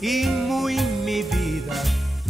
y muy mi vida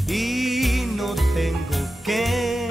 y no tengo que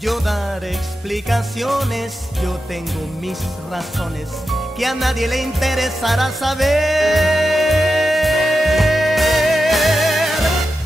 yo dar explicaciones, yo tengo mis razones que a nadie le interesará saber.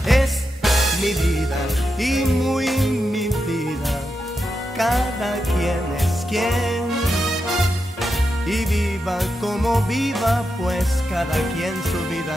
Es mi vida y muy mi vida, cada quien es quien y viva como viva, pues cada quien su vida.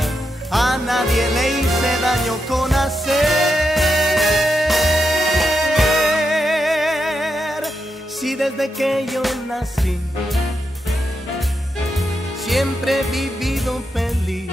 A nadie le hice daño con hacer. desde que yo nací siempre he vivido feliz.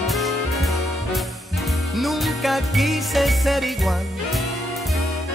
Nunca quise ser igual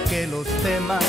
que los demás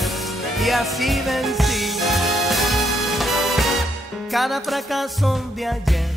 y así vencí. Cada fracaso de ayer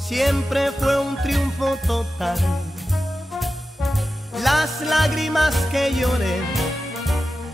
siempre fue un triunfo total. Las lágrimas que lloré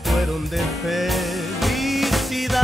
fueron de felicidad.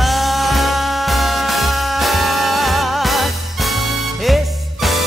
Es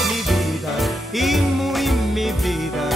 mi vida y muy mi vida.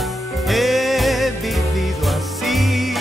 He vivido así.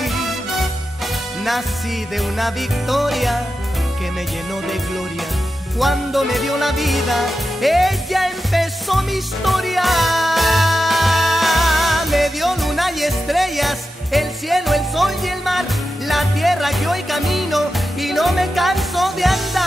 Nací de una victoria que me llenó de gloria. Cuando me dio la vida, ella empezó mi historia. Me dio luna y estrellas, el cielo, el sol y el mar la tierra que hoy camino y no me canso de andar.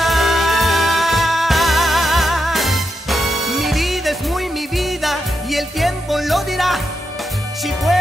Mi vida es muy mi vida y el tiempo lo dirá. Si fue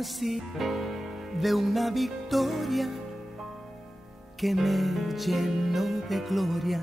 de una victoria que me llenó de gloria.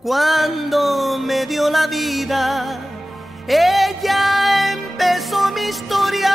Cuando me dio la vida, ella empezó mi historia.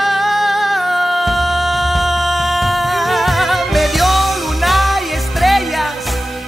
me dio luna y estrellas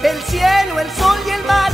el cielo, el sol y el mar,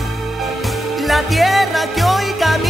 la tierra que hoy camina.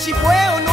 si fue o no.